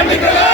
கல்வித்துறை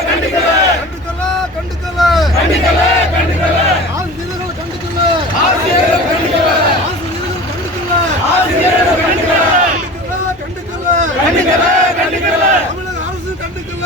கண்டுக்கல. கண்டுக்கல கண்டுக்கல ஆசிரியர்கள் கண்டுக்கல ஆசிரியர்கள் கண்டுக்கல கண்டுக்கல தமிழக அரசு கண்டுக்கல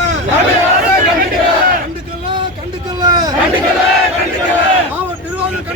கண்டுக்கல கண்டுக்கல மாவட்ட நிர்வாகம்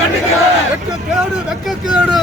கண்டுக்கல வெக்கக்கேடு வெக்கக்கேடு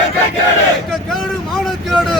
வெக்கக்கேடு மானக்கேடு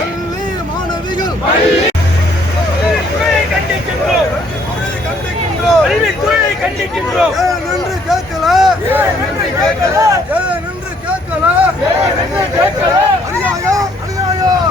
பள்ளி மாணவிகள் கல்வித்துறையை கண்டிக்கின்றோம் கண்டிக்கின்றோம் கல்வித்துறையை கண்டிக்கின்றோம் ஏன் என்று கேட்கல? ஏன் என்று கேட்கல? ஏன் என்று கேட்கல? அநியாயம் அநியாயம்.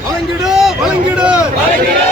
வழங்கிடு வழங்கிடு.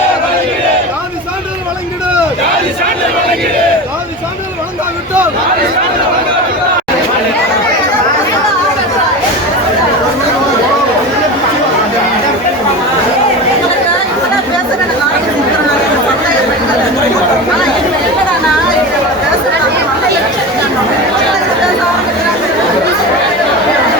ஜாதி சான்றிதழ் வழங்கிடு. ஜாதி சான்றிதழ் வழங்காவிட்டால்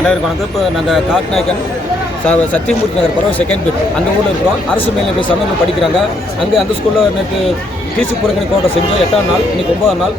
அனைவருக்கு வணக்கம் இப்போ நாங்கள் காட்நாயக்கன் ச சத்தியமூர்த்தி நகர் பரவ செகண்ட் பிட் அந்த ஊரில் இருக்கிறோம். அரசு மேல்நிலை சமையல் படிக்கிறாங்க. அங்கே அந்த ஸ்கூலில் நேற்று டிசி புறக்கணி போராட்டம் செஞ்சோம். எட்டாம் நாள் இன்றைக்கி ஒன்பதாம் நாள்.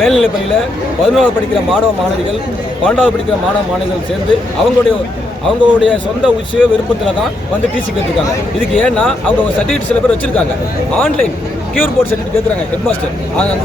மேல்நிலைப் பள்ளியில் பதினோராவது படிக்கிற மாணவ மாணவிகள் பன்னெண்டாவது படிக்கிற மாணவ மாணவிகள் சேர்ந்து அவங்களுடைய அவங்களுடைய சொந்த உச்சிய விருப்பத்தில் தான் வந்து டிசி கேட்டிருக்காங்க. இதுக்கு ஏன்னா அவங்க சர்டிஃபிகேட் சில பேர் வச்சுருக்காங்க. ஆன்லைன் கியூர் போர்ட் சர்டிஃபிகேட் கேட்குறாங்க ஹெட் மாஸ்டர்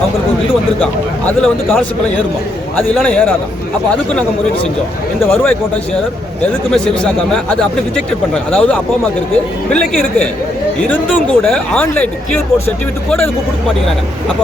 அவங்களுக்கு ஒரு இது வந்திருக்கான் அதில் வந்து ஸ்காலர்ஷிப் ஏறுமா அது இல்லைன்னா ஏறாதான். அப்போ அதுக்கும் நாங்கள் முறையீடு செஞ்சோம். இந்த வருவாய் கோட்டா ஷேரர் எதுக்குமே செவிசாக்காம அது அப்படியே ரிஜெக்டட் பண்ணுறாங்க அதாவது அப்பா அம்மாவுக்கு இருக்குது பிள்ளைக்கு இருக்குது இருந்தும் கூட ஆன்லைன் கியூர் போர்ட் சர்டிஃபிகேட் கூட அதுக்கு கொடுக்க மாட்டேங்கிறாங்க. அப்போ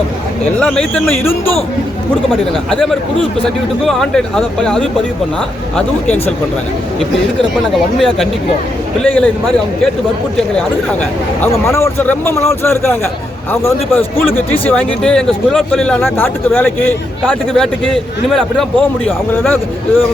எல்லா மெய்த்தன்மை இருந்தும் கொடுக்க மாட்டேங்கிறாங்க. அதே மாதிரி புது சர்டிஃபிகேட்டுக்கும் ஆன்லைன் அதை அதுவும் பதிவு பண்ணால் அதுவும் கேன்சல் பண்ணுறாங்க இப்படி இருக்கிறப்ப நாங்கள் உண்மையாக கண்டிப்போம் பிள்ளைகளை இது மாதிரி அவங்க கேட்டு வற்புறுத்தி எங்களை அழுகுறாங்க அவங்க மன உளைச்சல் ரொம்ப மன உளைச்சலாக இருக்கிறாங்க. அவங்க வந்து இப்போ ஸ்கூலுக்கு டிசி வாங்கிட்டு எங்கள் ஸ்கூலோ தொழிலானா காட்டுக்கு வேலைக்கு காட்டுக்கு வேட்டைக்கு இனிமேல் அப்படி தான் போக முடியும். அவங்கள ஏதாவது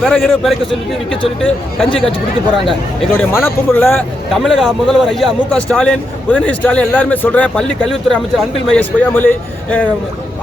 விறகு பிறக்க சொல்லிட்டு விற்க சொல்லிட்டு கஞ்சி காய்ச்சி குடிக்க போகிறாங்க எங்களுடைய மனக்குமுறில் தமிழக முதல்வர் ஐயா மு க ஸ்டாலின் உதயநிதி ஸ்டாலின் எல்லாருமே சொல்கிறேன் பள்ளி கல்வித்துறை அமைச்சர் அன்பில் மகேஷ் பொய்யாமொழி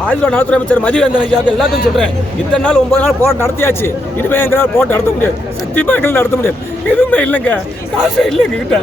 ஆயுத நலத்துறை அமைச்சர் மதிவேந்தன் ஐயாவுக்கு எல்லாத்தையும் சொல்கிறேன் இத்தனை நாள் ஒன்பது நாள் போராட்டம் நடத்தியாச்சு. இனிமேல் எங்களால் போராட்டம் நடத்த முடியாது. சத்தியமாக எங்களால் நடத்த முடியாது. எதுவுமே இல்லைங்க. காசே இல்லை எங்ககிட்ட.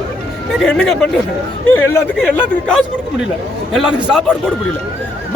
நீங்கள் என்னங்க பண்ணுறது எல்லாத்துக்கும் எல்லாத்துக்கும் காசு கொடுக்க முடியல. எல்லாத்துக்கும் சாப்பாடு போட முடியல.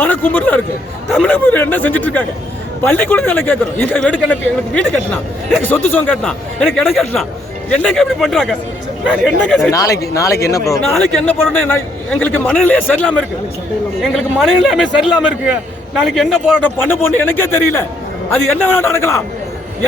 மன தான் இருக்குது தமிழக என்ன செஞ்சுட்டு இருக்காங்க? பள்ளிக்கூடம் வேலை கேட்குறோம் எங்க வீடு கட்ட எனக்கு வீடு கட்டினா எனக்கு சொத்து சொந்தம் கட்டினா எனக்கு இடம் கட்டினா என்னங்க இப்படி பண்றாங்க? நாளைக்கு நாளைக்கு என்ன ப்ரோக்ராம் நாளைக்கு என்ன போராட்டம் எங்களுக்கு மனநிலையே சரியில்லாம இருக்கு. எங்களுக்கு மனநிலையுமே சரியில்லாம இருக்கு. நாளைக்கு என்ன போராட்டம் பண்ண போன்னு எனக்கே தெரியல. அது என்ன வேணா நடக்கலாம்.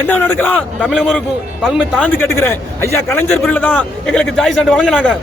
என்ன நடக்கலாம். தமிழக ஒரு தலைமை தாழ்ந்து கேட்டுக்கிறேன். ஐயா கலைஞர் பிரிவில் தான் எங்களுக்கு ஜாய் சான்று வழங்கினாங்க.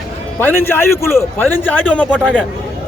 பதினஞ்சு ஆய்வுக்குழு பதினஞ்சு ஆய்வு போட்டாங்க.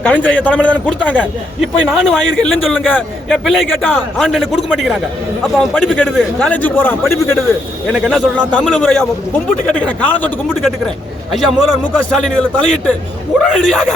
கலைஞர் ஐயா தலைமையில தானே கொடுத்தாங்க. இப்போ நானும் வாங்கியிருக்கேன் இல்லைன்னு சொல்லுங்க. என் பிள்ளை கேட்டா ஆன்லைனில் கொடுக்க மாட்டேங்கிறாங்க. அப்போ அவன் படிப்பு கெடுது காலேஜுக்கு போகிறான் படிப்பு கெடுது. எனக்கு என்ன சொல்லலாம் தமிழ் முறையா கும்பிட்டு கேட்டுக்கிறேன் காலை தொட்டு கும்பிட்டு கேட்டுக்கிறேன். ஐயா முதல்வர் மு க ஸ்டாலின் இதில் தலையிட்டு உடனடியாக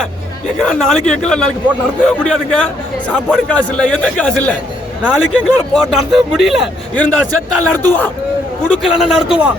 எங்களால் நாளைக்கு எங்களால் நாளைக்கு போட்டு நடத்தவே முடியாதுங்க. சாப்பாடு காசு இல்லை எந்த காசு இல்லை. நாளைக்கு எங்களால் போட்டு நடத்தவே முடியல. இருந்தால் செத்தால் நடத்துவான் குடுக்கலன்னா நடத்துவான்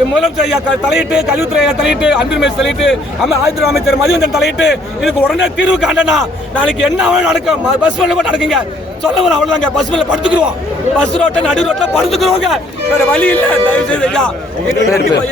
என் முதலமைச்சர் ஐயா தலையிட்டு கல்வித்துறை ஐயா தலையிட்டு அன்பில் தலையிட்டு அம்மா ஆயுத அமைச்சர் மதிவந்தன் தலையிட்டு இதுக்கு உடனே தீர்வு காண்டனா? நாளைக்கு என்ன நடக்கும் பஸ் மேல கூட நடக்குங்க. சொல்ல வர அவ்வளவுதாங்க. பஸ் மேல படுத்துக்குருவோம். பஸ் ரோட்ட நடு ரோட்ல படுத்துக்குருவோங்க. வேற வழி இல்ல. தயவு செய்து ஐயா.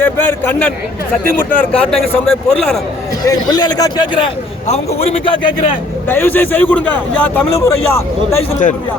என் பேர் கண்ணன். சத்தியமுட்டார் காட்டாங்க சமுதாய பொருளாளர். எங்க பிள்ளைகளுக்காக கேட்கிறேன். அவங்க உரிமைக்காக கேட்கிறேன். தயவு செய்து செய்து கொடுங்க. ஐயா தமிழ் ஐயா தயவு செய்து ஐயா.